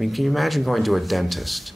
mean, can you imagine going to a dentist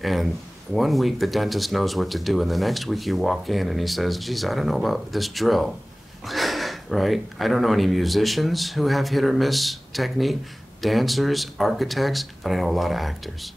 and one week the dentist knows what to do, and the next week you walk in and he says, Geez, I don't know about this drill. right? I don't know any musicians who have hit or miss technique, dancers, architects, but I know a lot of actors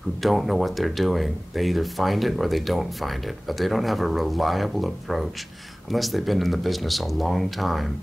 who don't know what they're doing. They either find it or they don't find it, but they don't have a reliable approach unless they've been in the business a long time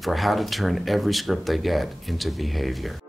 for how to turn every script they get into behavior.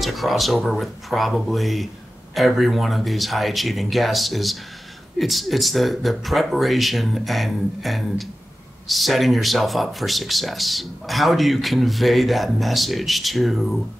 It's a crossover with probably every one of these high achieving guests is it's it's the the preparation and and setting yourself up for success. How do you convey that message to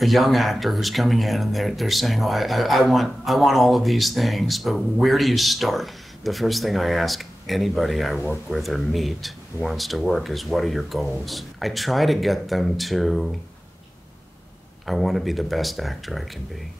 a young actor who's coming in and they're, they're saying, oh, I, I, want, I want all of these things, but where do you start? The first thing I ask anybody I work with or meet who wants to work is, what are your goals? I try to get them to, I want to be the best actor I can be.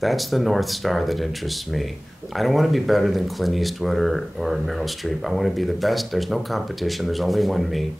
That's the North Star that interests me. I don't want to be better than Clint Eastwood or, or Meryl Streep. I want to be the best. There's no competition, there's only one me.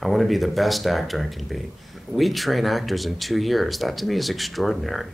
I want to be the best actor I can be. We train actors in two years. That to me is extraordinary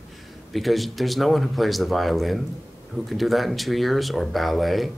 because there's no one who plays the violin who can do that in two years or ballet.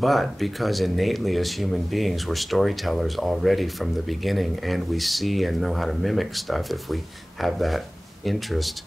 But because innately as human beings, we're storytellers already from the beginning and we see and know how to mimic stuff if we have that interest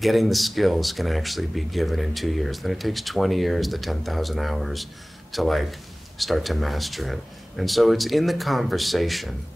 getting the skills can actually be given in two years. Then it takes 20 years to 10,000 hours to like start to master it. And so it's in the conversation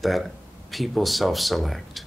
that people self-select,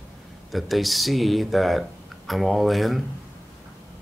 that they see that I'm all in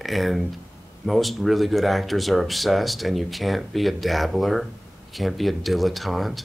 and most really good actors are obsessed and you can't be a dabbler, you can't be a dilettante,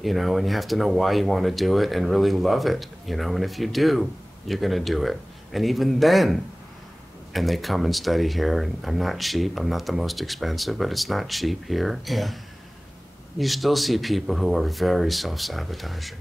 you know, and you have to know why you want to do it and really love it, you know, and if you do, you're going to do it. And even then, and they come and study here, and I'm not cheap, I'm not the most expensive, but it's not cheap here. Yeah. You still see people who are very self-sabotaging.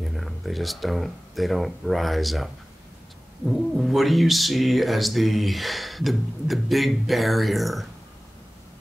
You know, they just don't they don't rise up. What do you see as the the the big barrier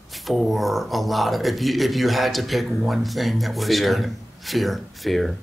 for a lot of if you if you had to pick one thing that was fear. Kind of, fear. Fear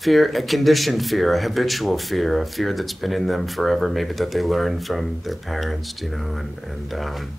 fear, a conditioned fear, a habitual fear, a fear that's been in them forever, maybe that they learned from their parents, you know, and, and um,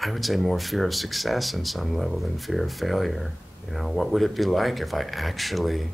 I would say more fear of success in some level than fear of failure. You know, what would it be like if I actually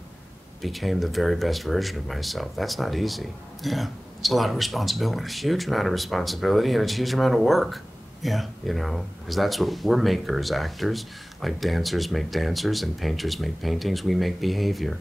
became the very best version of myself? That's not easy. Yeah, it's a lot of responsibility. A huge amount of responsibility and it's a huge amount of work. Yeah. You know, because that's what we're makers, actors. Like dancers make dancers and painters make paintings. We make behavior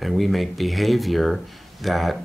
and we make behavior that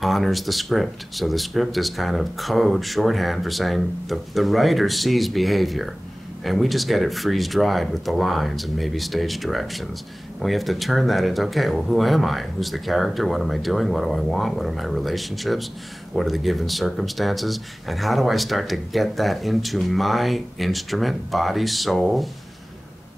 honors the script. So the script is kind of code, shorthand for saying the, the writer sees behavior, and we just get it freeze dried with the lines and maybe stage directions. And we have to turn that into okay, well, who am I? Who's the character? What am I doing? What do I want? What are my relationships? What are the given circumstances? And how do I start to get that into my instrument, body, soul?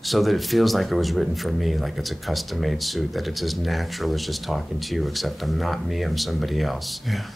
So that it feels like it was written for me, like it's a custom made suit, that it's as natural as just talking to you, except I'm not me, I'm somebody else. Yeah.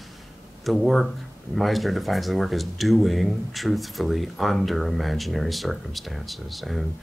The work, Meisner defines the work as doing truthfully under imaginary circumstances. And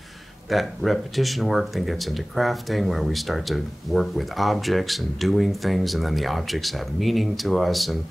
that repetition work then gets into crafting, where we start to work with objects and doing things, and then the objects have meaning to us. And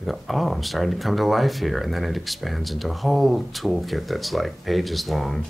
we go, oh, I'm starting to come to life here. And then it expands into a whole toolkit that's like pages long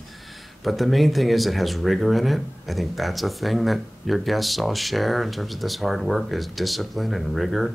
but the main thing is it has rigor in it. I think that's a thing that your guests all share in terms of this hard work is discipline and rigor.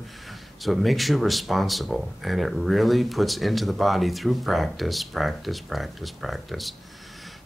So it makes you responsible and it really puts into the body through practice, practice, practice, practice,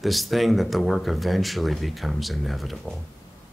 this thing that the work eventually becomes inevitable.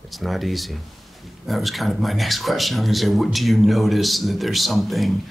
It's not easy. That was kind of my next question. I was going to say, do you notice that there's something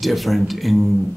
different in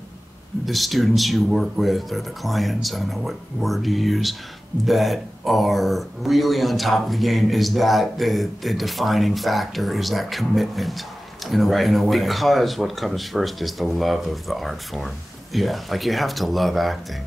the students you work with or the clients, I don't know what word you use, that are really on top of the game? Is that the, the defining factor? Is that commitment in a, right. in a way? Because what comes first is the love of the art form. Yeah. Like you have to love acting.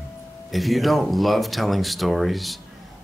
If you yeah. don't love telling stories,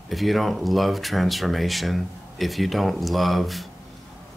if you don't love transformation, if you don't love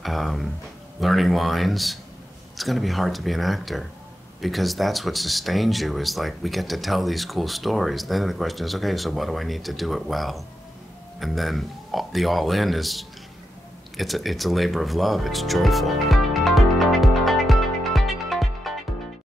um, learning lines, it's going to be hard to be an actor because that's what sustains you is like we get to tell these cool stories. Then the question is, okay, so what do I need to do it well? And then the all in is it's a, it's a labor of love. It's joyful.